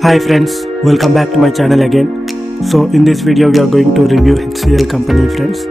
Hi friends, welcome back to my channel again. So in this video we are going to review HCL company friends.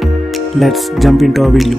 Let's jump into our video.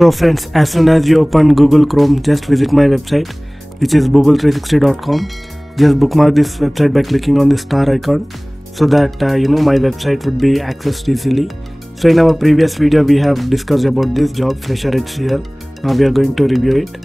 So friends, as soon as you open Google Chrome, just visit my website which is booble360.com. Just bookmark this website by clicking on the star icon so that uh, you know my website would be accessed easily. So in our previous video we have discussed about this job fresher HCL. Now we are going to review it.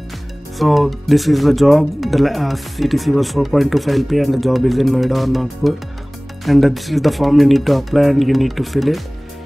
So this is the job. The uh, CTC was 4.25 LP and the job is in Noida or Nagpur. And this is the form you need to apply and you need to fill it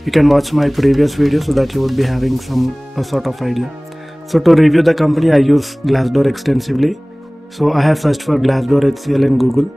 you can watch my previous video so that you would be having some sort of idea so to review the company i use glassdoor extensively so i have searched for glassdoor hcl in google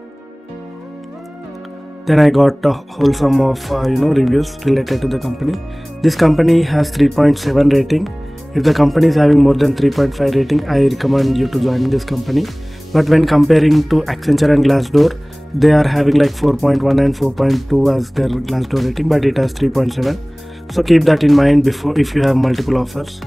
then i got a whole sum of uh, you know reviews related to the company. This company has 3.7 rating. If the company is having more than 3.5 rating i recommend you to join this company. But when comparing to accenture and glassdoor they are having like 4.1 and 4.2 as their glassdoor rating but it has 3.7 so keep that in mind before if you have multiple offers.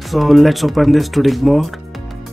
So let's open this to dig more.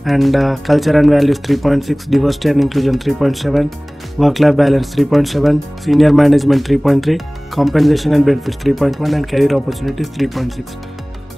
And uh, culture and values 3.6 diversity and inclusion 3.7 work life balance 3.7 senior management 3.3 compensation and benefits 3.1 and career opportunities 3.6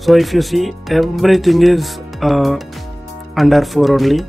so if you see everything is uh, under 4 only.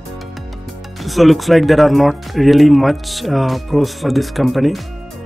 So looks like there are not really much uh, pros for this company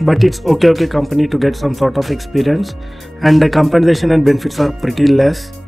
but it's okay okay company to get some sort of experience. And the compensation and benefits are pretty less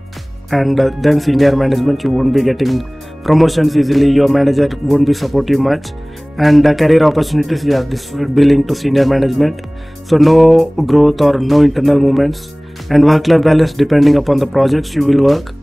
and uh, then senior management you won't be getting promotions easily your manager won't be support you much and career opportunities yeah this would be linked to senior management. So no growth or no internal movements and work life balance depending upon the projects you will work.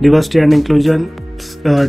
Diversity and inclusion uh,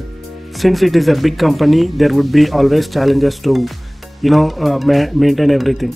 since it is a big company there would be always challenges to you know uh, ma- maintain everything.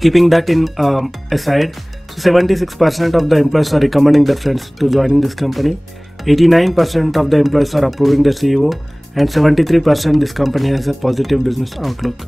Keeping that in um, aside so 76% of the employees are recommending their friends to joining this company 89% of the employees are approving the ceo and 73% this company has a positive business outlook.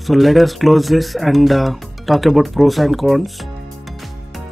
So let us close this and uh, talk about pros and cons.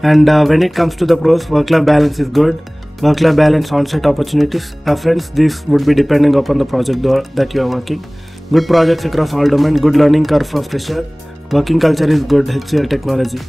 And uh, when it comes to the pros work life balance is good. Work life balance on-site opportunities. Uh, friends this would be depending upon the project that you are working. Good projects across all domain good learning curve for fresher. Working culture is good hcl technology.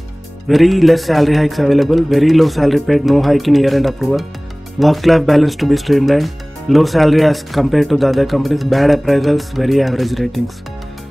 Very less salary hikes available very low salary paid no hike in year end approval work life balance to be streamlined. Low salary as compared to the other companies. Bad appraisals very average ratings.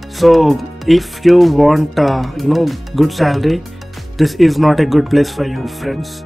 So if you want uh, you know good salary this is not a good place for you friends.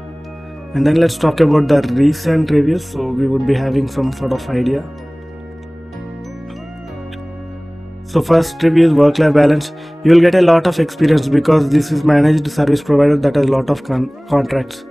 And then let's talk about the recent reviews. So we would be having some sort of idea. So first review is work life balance. You will get a lot of experience because this is managed service provider that has a lot of con- contracts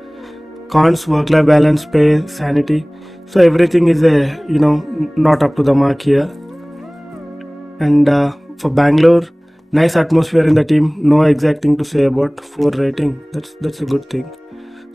cons work life balance pay sanity. So everything is a you know not up to the mark here. And uh, for bangalore nice atmosphere in the team. No exact thing to say about 4 rating. That's that's a good thing.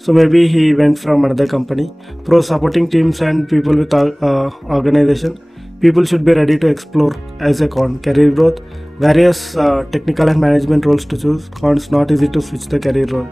So maybe he went from another company. Pro supporting teams and people with uh, organization. People should be ready to explore as a con. Career growth. Various uh, technical and management roles to choose. Cons not easy to switch the career role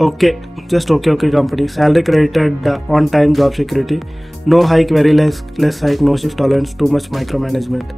okay just okay okay company. Salary credited uh, on time job security. No hike very less less hike no shift tolerance too much micromanagement.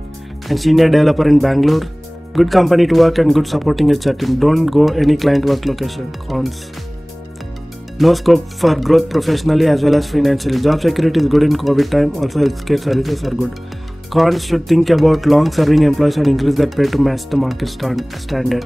And senior developer in bangalore. Good company to work and good supporting HR team. Don't go any client work location cons. No scope for growth professionally as well as financially. Job security is good in COVID time, also healthcare services are good. Cons should think about long serving employees and increase their pay to match the market stand- standard.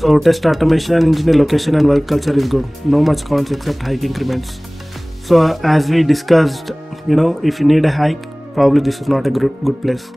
So test automation and engineer location and work culture is good. No much cons except hike increments. So uh, as we discussed, you know, if you need a hike, probably this is not a good, good place.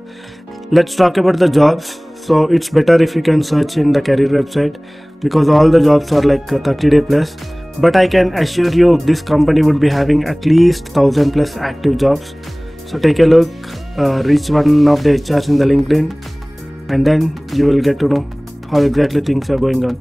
Let's talk about the jobs. So it's better if you can search in the career website because all the jobs are like 30 day plus but i can assure you this company would be having at least 1000 plus active jobs so take a look uh, reach one of the hrs in the linkedin and then you will get to know how exactly things are going on.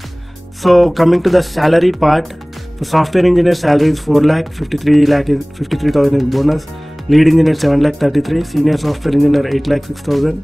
So coming to the salary part for software engineer salary is 4 lakh 53 lakh is 53000 is bonus. Lead engineer 7 lakh 33 senior software engineer 8 lakh 6000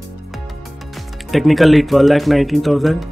technical lead 12 lakh 19000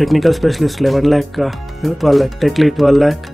technical specialist 11 lakh uh, 12 lakh tech lead 12 lakh.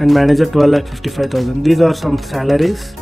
And manager 12 lakh 55000 these are some salaries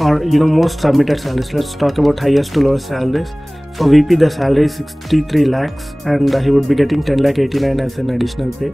or you know most submitted salaries. Let's talk about highest to lowest salaries for vp the salary is 63 lakhs and uh, he would be getting 10 lakh 89 as an additional pay.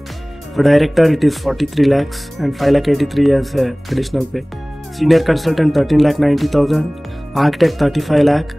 For director it is 43 lakhs and 5 lakh 83 as additional pay. Senior consultant 13 lakh 90000 architect 35 lakh.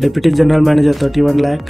Deputy general manager 31 lakh.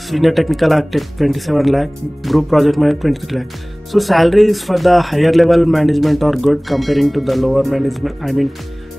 Senior technical architect 27 lakh. Group project manager 23 lakh. So salaries for the higher level management are good comparing to the lower management i mean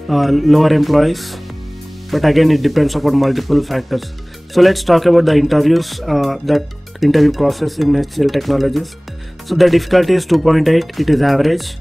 uh, lower employees but again it depends upon multiple factors. So let's talk about the interviews uh, that interview process in HCL technologies. So the difficulty is 2.8 it is average.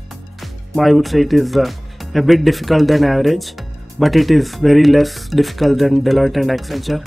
I would say it is uh, a bit difficult than average but it is very less difficult than deloitte and accenture.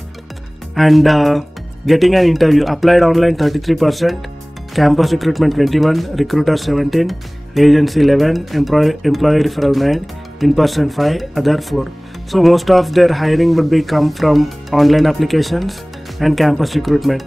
And uh, getting an interview applied online 33% campus recruitment 21 recruiter 17 agency 11 employee employee referral 9 in person 5 other 4 so most of their hiring would be come from online applications and campus recruitment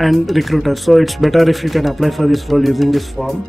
and recruiters. So it's better if you can apply for this role using this form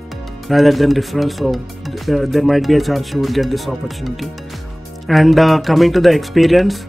rather than referral. So uh, there might be a chance you would get this opportunity. And uh, coming to the experience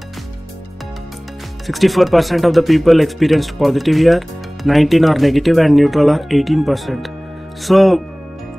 64% of the people experienced positive here 19 are negative and neutral are 18% so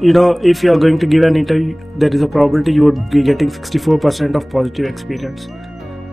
you know if you are going to give an interview there is a probability you would be getting 64% of positive experience.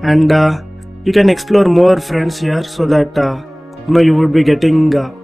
And uh, you can explore more friends here so that uh, you know you would be getting uh,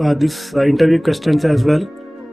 uh, these uh, interview questions as well.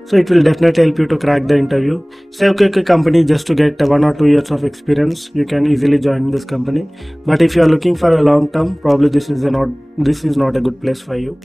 So it will definitely help you to crack the interview. Say okay, okay company just to get one or two years of experience you can easily join this company. But if you are looking for a long term probably this is not this is not a good place for you.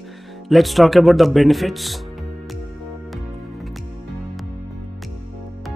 Let's talk about the benefits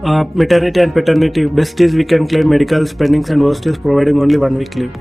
uh, maternity and paternity best is we can claim medical spendings and worst is providing only one week leave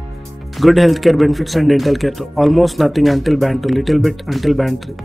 good healthcare benefits and dental care almost nothing until band 2 little bit until band 3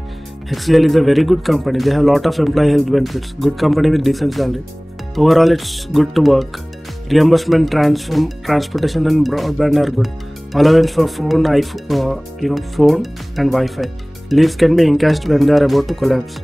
HCL is a very good company. They have a lot of employee health benefits. Good company with decent salary. Overall, it's good to work. Reimbursement, transform, transportation, and broadband are good. Allowance for phone, iPhone, uh, you know, phone and Wi-Fi. Leaves can be encashed when they are about to collapse.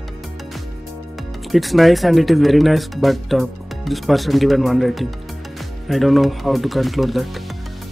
It's nice and it is very nice, but uh, this person given one rating. I don't know how to conclude that.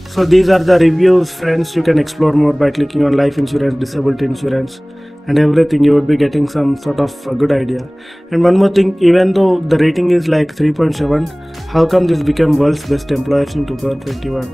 So these are the reviews, friends. You can explore more by clicking on life insurance, disability insurance and everything you would be getting some sort of a good idea and one more thing even though the rating is like 3.7 how come this became world's best employers in 2021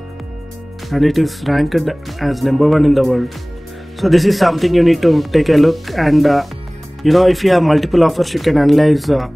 and it is ranked as number one in the world so this is something you need to take a look and uh, you know if you have multiple offers you can analyze uh,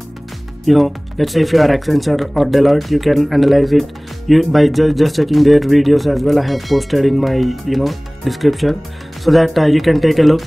you know let's say if you are accenture or deloitte you can analyze it. You by ju- just checking their videos as well i have posted in my you know description. So that uh, you can take a look.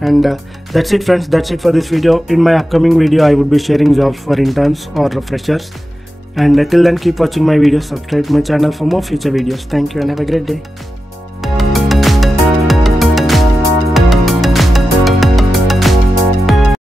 And uh, that's it friends. That's it for this video. In my upcoming video i would be sharing jobs for interns or freshers. And until then keep watching my videos. Subscribe to my channel for more future videos. Thank you and have a great day